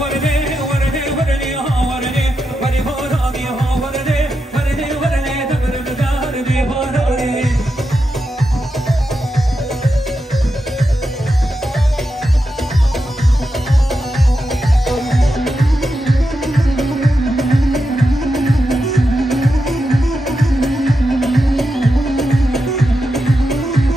what it is.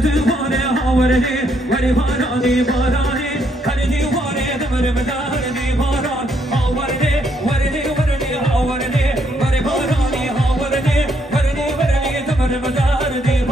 دیوانه آورده ولی بارانی بارانی کنی دیوانه دمر بدار دیواران آورده ورده ورده آورده ولی بارانی آورده ورده ورده دمر بدار دیواران